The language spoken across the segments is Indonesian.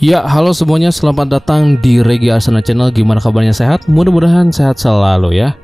Ya, halo semuanya, selamat datang di Regi Arsenal Channel. Gimana kabarnya sehat? Mudah-mudahan sehat selalu ya.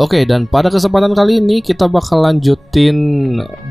Oke, dan pada kesempatan kali ini kita bakal lanjutin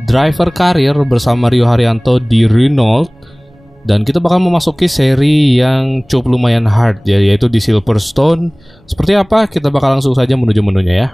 driver karir bersama Rio Haryanto di Renault dan kita bakal memasuki seri yang cukup lumayan hard ya, yaitu di Silverstone. Seperti apa? Kita bakal langsung saja menuju menunya ya.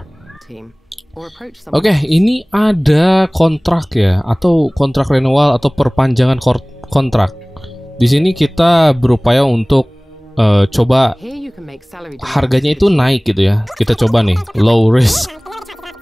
Oke, ini ada kontrak ya, atau kontrak renewal atau perpanjangan kontrak. Di sini kita berupaya untuk uh, coba harganya itu naik gitu ya. Kita coba nih low risk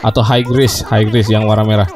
atau high risk, high risk yang warna merah.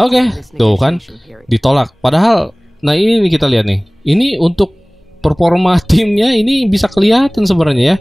Oke, okay, tuh kan ditolak. Padahal, nah ini nih kita lihat nih. Ini untuk performa timnya ini bisa kelihatan sebenarnya ya.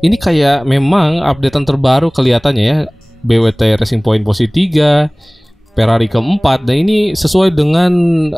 Ini kayak memang updatean terbaru kelihatannya ya. BWT Racing Point posisi 3, Ferrari keempat. Dan ini sesuai dengan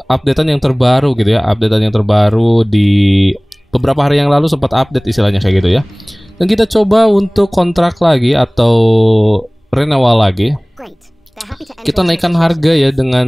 updatean yang terbaru gitu ya. Updatean yang terbaru di beberapa hari yang lalu sempat update istilahnya kayak gitu ya. Dan kita coba untuk kontrak lagi atau renewal lagi. Kita naikkan harga ya dengan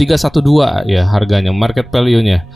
312 ya harganya market value-nya.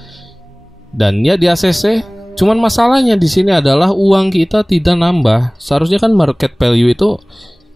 Dan ya di ACC cuman masalahnya di sini adalah uang kita tidak nambah. Seharusnya kan market value itu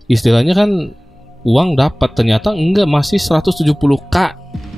istilahnya kan uang dapat. Ternyata enggak masih 170k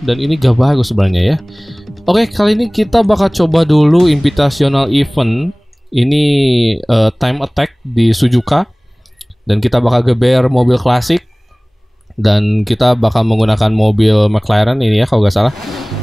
dan ini gak bagus sebenarnya ya. Oke kali ini kita bakal coba dulu invitational event. Ini uh, time attack di Suzuka. Dan kita bakal geber mobil klasik. Dan kita bakal menggunakan mobil McLaren ini ya kalau nggak salah.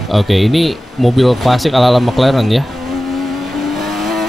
Oke ini mobil klasik ala ala McLaren ya.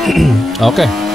Oke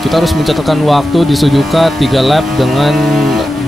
kita harus mencatatkan waktu di Suzuka 3 lap dengan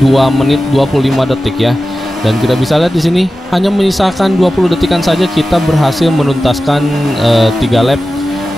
2 menit 25 detik ya. Dan kita bisa lihat di sini hanya menyisakan 20 detikan saja kita berhasil menuntaskan uh, eh, 3 lap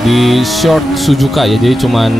di short Suzuka ya. Jadi cuman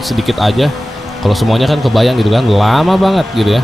sedikit aja. Kalau semuanya kan kebayang gitu kan, lama banget gitu ya.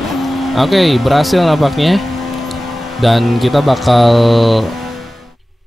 Oke, okay, berhasil nampaknya. Dan kita bakal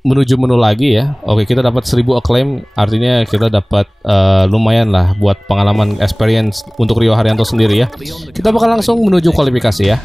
menuju menu lagi ya. Oke, kita dapat 1000 acclaim, artinya kita dapat uh, lumayan lah buat pengalaman experience untuk Rio Haryanto sendiri ya. Kita bakal langsung menuju kualifikasi ya.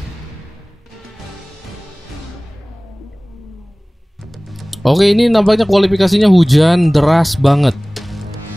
Oke, ini nampaknya kualifikasinya hujan deras banget.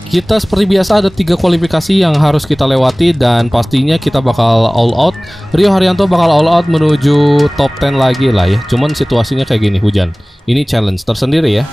Kita seperti biasa ada tiga kualifikasi yang harus kita lewati dan pastinya kita bakal all out. Rio Haryanto bakal all out menuju top 10 lagi lah ya. Cuman situasinya kayak gini hujan. Ini challenge tersendiri ya.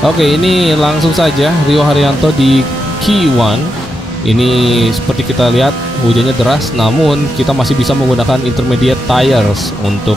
Oke, ini langsung saja Rio Haryanto di key one. Ini seperti kita lihat hujannya deras namun kita masih bisa menggunakan intermediate tires untuk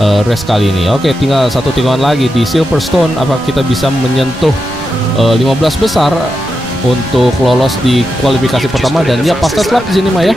uh, race kali ini. Oke, tinggal satu tikungan lagi di Silverstone apakah kita bisa menyentuh uh, eh, 15 besar untuk lolos di kualifikasi pertama dan ya pas lap di sini Maya.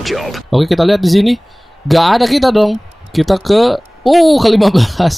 Oke, kita lihat di sini. Gak ada kita dong. Kita ke uh ke-15.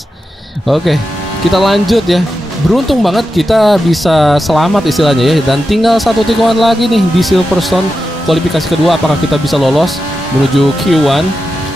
Oke, kita lanjut ya. Beruntung banget kita bisa selamat istilahnya ya dan tinggal satu tikungan lagi nih di Silverstone kualifikasi kedua apakah kita bisa lolos menuju Q1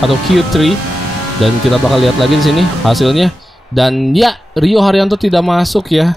atau Q3 dan kita bakal lihat lagi di sini hasilnya dan ya Rio Haryanto tidak masuk ya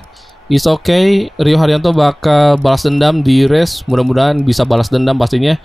Is okay, Rio Haryanto bakal balas dendam di race. Mudah-mudahan bisa balas dendam pastinya.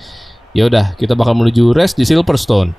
Ya udah, kita bakal menuju race di Silverstone.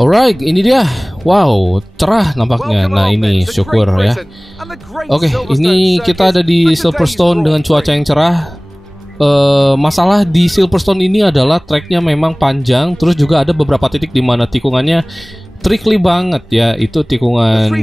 Alright, ini dia. Wow, cerah nampaknya. Nah, ini syukur ya. Oke, okay, ini kita ada di Silverstone dengan cuaca yang cerah. Uh, masalah di Silverstone ini adalah tracknya memang panjang, terus juga ada beberapa titik di mana tikungannya tricky banget ya itu tikungan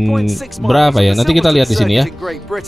berapa ya? nanti kita lihat di sini ya.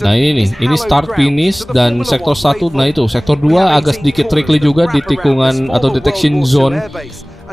Nah ini nih ini start finish dan sektor satu nah itu sektor 2 agak sedikit tricky juga di tikungan atau detection zone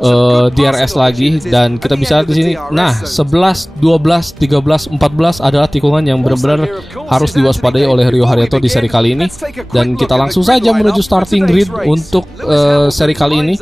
uh, eh, DRS lagi dan kita bisa lihat di sini. Nah, 11, 12, 13, 14 adalah tikungan yang benar-benar harus diwaspadai oleh Rio Haryanto di seri kali ini. Dan kita langsung saja menuju starting grid untuk uh, seri kali ini.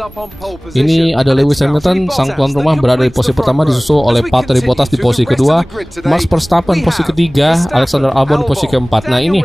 Ini ada Lewis Hamilton sang tuan rumah berada di posisi pertama disusul oleh Valtteri Bottas di posisi kedua, Max Verstappen posisi ketiga, Alexander Albon posisi keempat. Nah, ini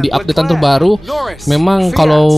di updatean terbaru. Memang kalau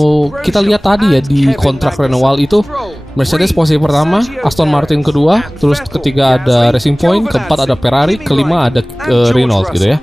kita lihat tadi ya di kontrak renewal itu Mercedes posisi pertama, Aston Martin kedua, terus ketiga ada Racing Point, keempat ada Ferrari, kelima ada uh, Renault gitu ya.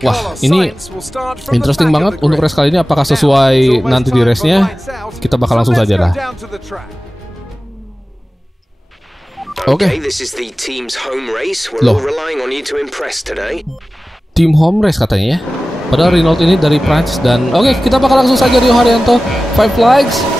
Wah, ini interesting banget untuk race kali ini. Apakah sesuai nanti di race-nya? Kita bakal langsung saja lah. Oke. Okay, Loh. Tim home race katanya ya. Padahal Renault ini dari Prancis dan oke kita bakal langsung saja Rio Haryanto five flags.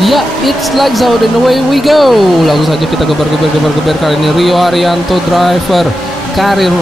Ya, it's like so then away we go. Langsung saja kita gebar-gebar kali ini Rio Haryanto driver karir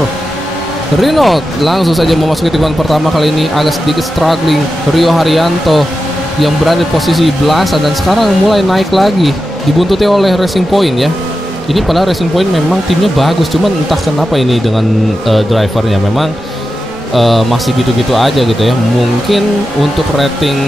Renault. Langsung saja memasuki tikungan pertama kali ini. Agak sedikit struggling Rio Haryanto yang berada di posisi belasan dan sekarang mulai naik lagi. Dibuntuti oleh Racing Point ya. Ini padahal Racing Point memang timnya bagus cuman entah kenapa ini dengan eh, drivernya. Memang eh, masih gitu-gitu aja gitu ya. Mungkin untuk rating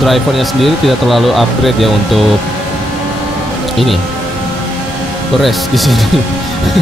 drivernya sendiri tidak terlalu upgrade ya untuk ini beres di sini.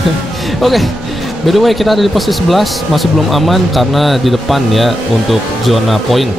Oke by the way kita ada di posisi 11 masih belum aman karena di depan ya untuk zona point.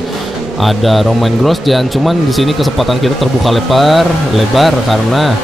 Ada Romain Grosjean cuman di sini kesempatan kita terbuka lebar lebar karena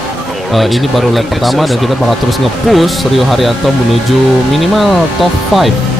eh, ini baru lap pertama dan kita bakal terus nge-push Rio Haryanto menuju minimal top 5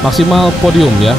maksimal podium ya.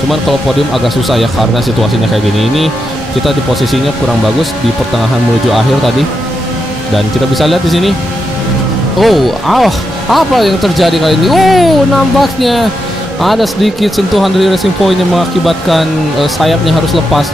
Cuman kalau podium agak susah ya karena situasinya kayak gini. Ini kita di posisinya kurang bagus di pertengahan menuju akhir tadi. Dan kita bisa lihat di sini. Oh, ah, apa yang terjadi kali ini? Oh, nampaknya ada sedikit sentuhan dari Racing Point yang mengakibatkan eh, sayapnya harus lepas.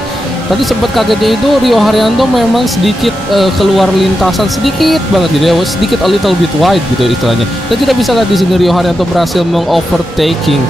Tadi sempat kagetnya itu Rio Haryanto memang sedikit eh, keluar lintasan sedikit banget gitu ya, sedikit a little bit wide gitu istilahnya. Dan kita bisa lihat di sini Rio Haryanto berhasil mengovertaking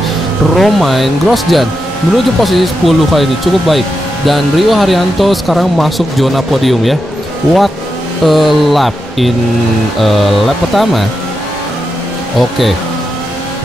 Romain Grosjean menuju posisi 10 kali ini cukup baik. Dan Rio Haryanto sekarang masuk zona podium ya. What a lap in uh, lap pertama. Oke.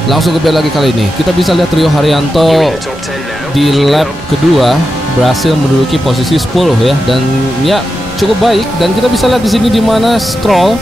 Langsung ke bel lagi kali ini. Kita bisa lihat Rio Haryanto You're in the top 10 now. di lap kedua berhasil menduduki posisi 10 ya. Dan ya cukup baik. Dan kita bisa lihat di sini di mana Stroll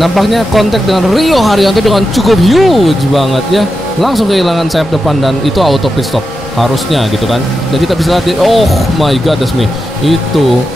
nampaknya kontak dengan Rio Haryanto dengan cukup huge banget ya. Langsung kehilangan sayap depan dan itu auto pit stop harusnya gitu kan. Dan kita bisa lihat oh my god me. Itu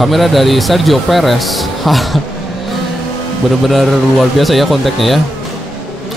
kamera dari Sergio Perez. Benar-benar luar biasa ya kontaknya ya.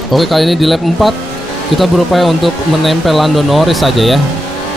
Oke kali ini di lap 4 kita berupaya untuk menempel Lando Norris saja ya.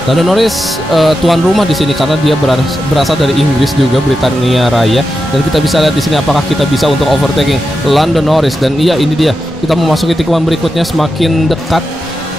Lando Norris eh, tuan rumah di sini karena dia beras- berasal dari Inggris juga Britania Raya. Dan kita bisa lihat di sini apakah kita bisa untuk overtaking Lando Norris. Dan iya ini dia. Kita memasuki tikungan berikutnya semakin dekat.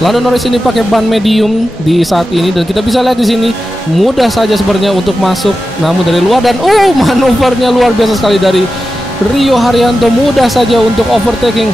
Lando Norris ini pakai ban medium di saat ini. Dan kita bisa lihat di sini mudah saja sebenarnya untuk masuk. Namun dari luar dan oh manuvernya luar biasa sekali dari Rio Haryanto. Mudah saja untuk overtaking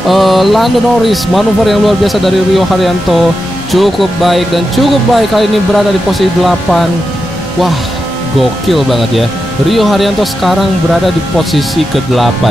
Eh, Lando Norris. Manuver yang luar biasa dari Rio Haryanto cukup baik dan cukup baik kali ini berada di posisi 8 wah gokil banget ya. Rio Haryanto sekarang berada di posisi ke-8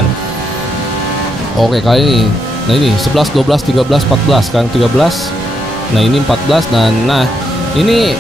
oke kali ini nah ini 11 12 13 14 kan 13 nah ini 14 dan nah ini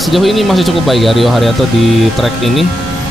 sejauh ini masih cukup baik ya Rio Haryanto di track ini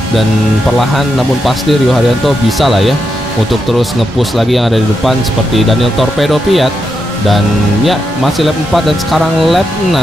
dan perlahan namun pasti Rio Haryanto bisa lah ya untuk terus ngepush lagi yang ada di depan seperti Daniel Torpedo Piat dan ya masih lap 4 dan sekarang lap 6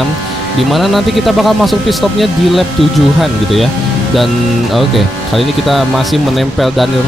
di mana nanti kita bakal masuk pit stopnya di lap 7an gitu ya. Dan oke kali ini kita masih menempel Daniel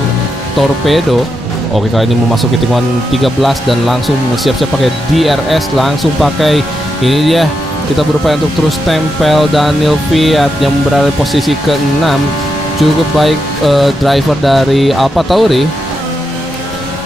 Torpedo. Oke kali ini memasuki tikungan 13 dan langsung siap-siap pakai DRS langsung pakai ini dia kita berupaya untuk terus tempel Daniel Fiat yang berada di posisi ke-6 cukup baik eh, driver dari Alfa Tauri.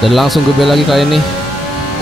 Dan langsung gue lagi kali ini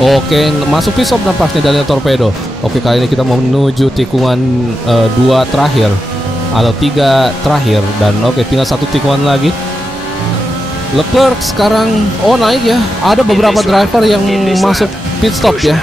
Oke masuk pit stop nampaknya Daniel Torpedo Oke kali ini kita mau menuju tikungan eh, dua terakhir atau tiga terakhir dan oke tinggal satu tikungan lagi Leclerc sekarang oh naik ya. Ada beberapa driver yang masuk pit stop ya.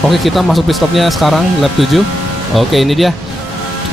Oke, kita masuk pit stopnya sekarang lap 7. Oke, ini dia.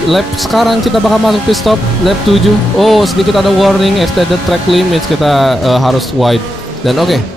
Lap sekarang kita bakal masuk pit stop lap 7. Oh, sedikit ada warning extended track limits kita eh, harus wide. Dan oke.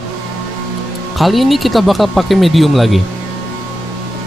Kali ini kita bakal pakai medium lagi.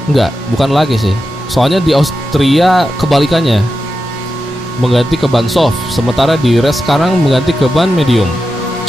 Enggak, bukan lagi sih. Soalnya di Austria kebalikannya. Mengganti ke ban soft, sementara di race sekarang mengganti ke ban medium.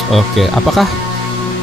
Oke, apakah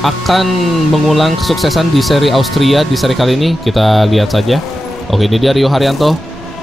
akan mengulang kesuksesan di seri Austria di seri kali ini? Kita lihat saja. Oke, ini dia Rio Haryanto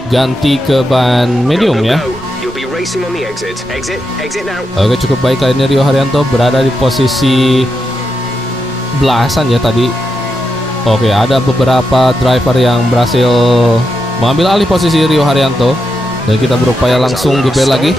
ganti ke ban medium ya. Oke, cukup baik kali ini Rio Haryanto berada di posisi belasan ya tadi. Oke, ada beberapa driver yang berhasil mengambil alih posisi Rio Haryanto dan kita berupaya langsung gebel lagi.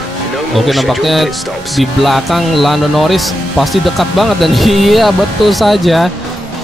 Oke nampaknya di belakang Lando Norris pasti dekat banget dan iya betul saja.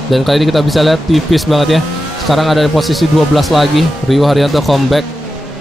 Dan kali ini kita bisa lihat tipis banget ya. Sekarang ada di posisi 12 lagi. Rio Haryanto comeback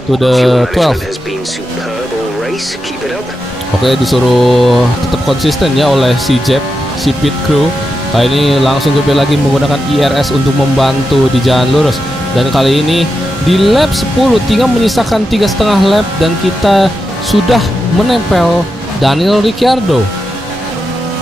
to the Fuel management 12. has been superb all race. Keep it up. Oke disuruh tetap konsisten ya oleh si Jeb, si pit crew. Kali ini langsung ke lagi menggunakan IRS untuk membantu di jalan lurus. Dan kali ini di lap 10 tinggal menyisakan tiga setengah lap dan kita sudah menempel Daniel Ricciardo.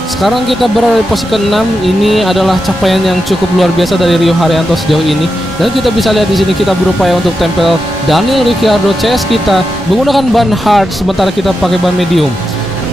Sekarang kita berada di posisi ke-6. Ini adalah capaian yang cukup luar biasa dari Rio Haryanto sejauh ini. Dan kita bisa lihat di sini kita berupaya untuk tempel Daniel Ricciardo CS kita menggunakan ban hard sementara kita pakai ban medium.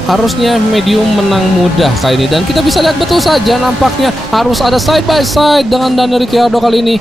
Harusnya medium menang mudah kali ini dan kita bisa lihat betul saja nampaknya harus ada side by side dengan Daniel Ricciardo kali ini.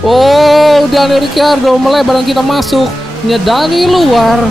Oh, Daniel Ricciardo melebar dan kita masuk. Dari luar.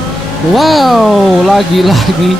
Wow, lagi-lagi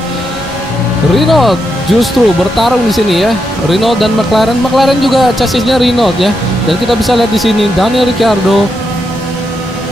Renault justru bertarung di sini ya. Renault dan McLaren. McLaren juga chassisnya Renault ya. Dan kita bisa lihat di sini Daniel Ricciardo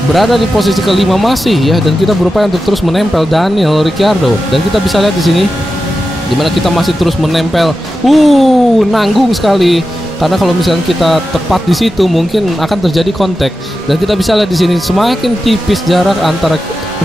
berada di posisi kelima masih ya dan kita berupaya untuk terus menempel Daniel Ricciardo dan kita bisa lihat di sini di mana kita masih terus menempel. Uh, nanggung sekali. Karena kalau misalnya kita tepat di situ mungkin akan terjadi kontak dan kita bisa lihat di sini semakin tipis jarak antara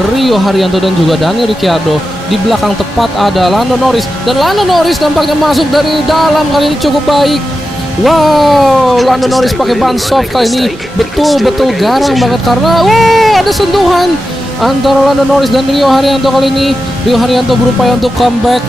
Rio Haryanto dan juga Daniel Ricciardo. Di belakang tepat ada Lando Norris dan Lando Norris nampaknya masuk dari dalam kali ini cukup baik. Wow, Lando Norris pakai ban soft kali ini betul-betul garang banget karena wow ada sentuhan antara Lando Norris dan Rio Haryanto kali ini. Rio Haryanto berupaya untuk comeback.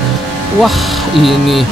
Wah, ini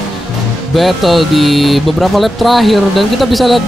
battle di beberapa lap terakhir dan kita bisa lihat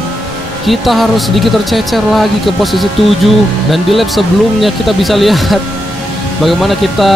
kita harus sedikit tercecer lagi ke posisi 7 dan di lap sebelumnya kita bisa lihat bagaimana kita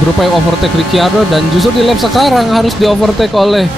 berupaya overtake Ricciardo dan justru di lap sekarang harus di overtake oleh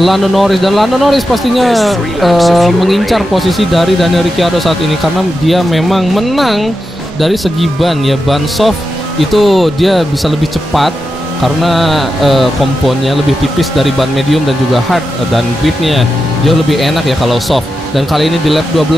Lando Norris. Dan Lando Norris pastinya eh, mengincar posisi dari Daniel Ricciardo saat ini. Karena dia memang menang dari segi ban ya. Ban soft itu dia bisa lebih cepat karena eh, komponnya lebih tipis dari ban medium dan juga hard eh, dan gripnya jauh lebih enak ya kalau soft. Dan kali ini di lap 12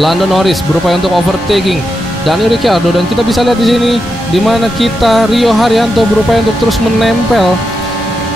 Lando Norris berupaya untuk overtaking Daniel Ricciardo. Dan kita bisa lihat di sini di mana kita Rio Haryanto berupaya untuk terus menempel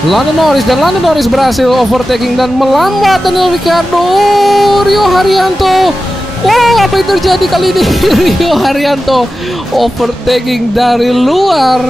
Lando Norris dan Lando Norris berhasil overtaking dan melambat Daniel Ricciardo. Oh, Rio Haryanto. Wow apa yang terjadi kali ini? Rio Haryanto overtaking dari luar.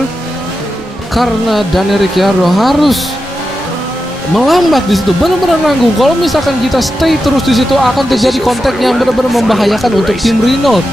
Karena Daniel Ricciardo harus melambat di situ benar-benar nanggung. Kalau misalkan kita stay terus di situ akan terjadi kontak yang benar-benar membahayakan untuk tim Renault.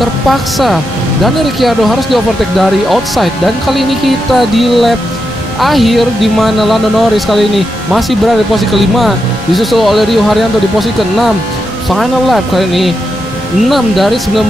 Terpaksa Daniel Ricciardo harus di overtake dari outside. Dan kali ini kita di lap akhir di mana Lando Norris kali ini masih berada di posisi kelima. Disusul oleh Rio Haryanto di posisi keenam. Final lap kali ini 6 dari 19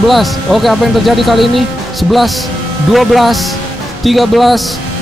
oke apa yang terjadi kali ini? 11 12 13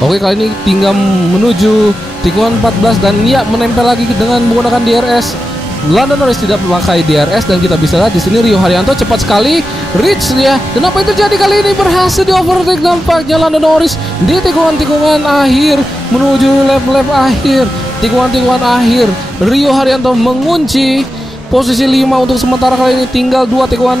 Oke kali ini tinggal menuju tikungan 14 dan dia menempel lagi dengan menggunakan DRS. Lando Norris tidak memakai DRS dan kita bisa lihat di sini Rio Haryanto cepat sekali. Reach dia. Dan apa yang terjadi kali ini? Berhasil di overtake nampaknya Lando Norris di tikungan-tikungan akhir. Menuju lap-lap akhir. Tikungan-tikungan akhir. Rio Haryanto mengunci posisi 5 untuk sementara kali ini. Tinggal dua tikungan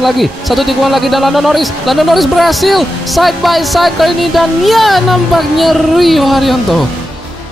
lagi. Satu tikungan lagi dan Lando Norris. Lando Norris berhasil. Side by side kali ini. Dan ya nampaknya Rio Haryanto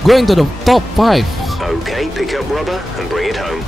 going to the top 5 Okay, pick up rubber and bring it home.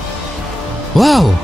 Wow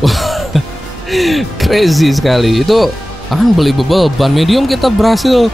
crazy sekali itu unbelievable ban medium kita berhasil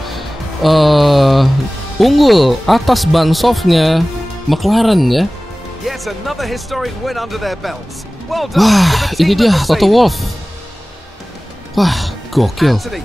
eh, unggul atas ban softnya McLaren ya Yes, another historic win under their belts. Well done. wah ini dia Toto. Wolff wah gokil Anthony,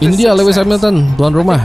Ini dia Lewis? Hamilton tuan rumah.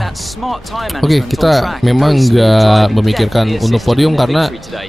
Oke, kita memang nggak memikirkan untuk podium karena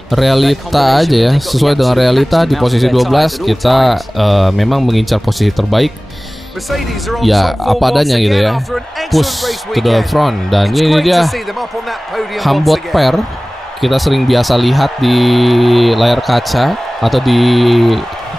realita aja ya. Sesuai dengan realita di posisi 12 kita eh, memang mengincar posisi terbaik ya apa adanya gitu ya. Push to the front dan ini dia Hambot pair kita sering biasa lihat di layar kaca atau di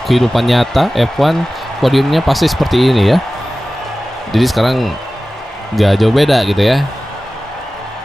kehidupan nyata F1 podiumnya pasti seperti ini ya. Jadi sekarang nggak jauh beda gitu ya.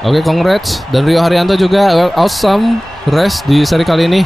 Oke, congrats dan Rio Haryanto juga awesome race di seri kali ini.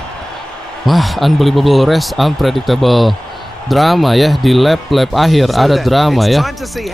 Wah, unbelievable race, unpredictable. Drama ya di lap-lap akhir ada drama ya.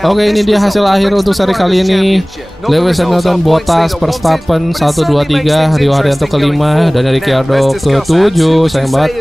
Oke, ini dia hasil akhir untuk seri kali ini. Lewis Hamilton, Bottas, Verstappen 1 2 3, Rio Haryanto kelima dan Ricciardo ke-7. Sayang banget.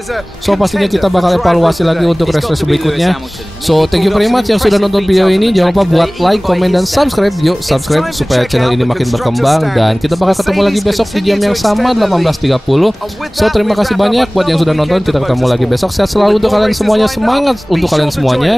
So pastinya kita bakal evaluasi lagi untuk race-race berikutnya. So thank you very much yang sudah nonton video ini. Jangan lupa buat like, komen dan subscribe. Yuk subscribe supaya channel ini makin berkembang dan kita bakal ketemu lagi besok di jam yang sama 18.30. So terima kasih banyak buat yang sudah nonton. Kita ketemu lagi besok. Sehat selalu untuk kalian semuanya. Semangat untuk kalian semuanya.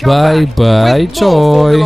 Bye bye coy.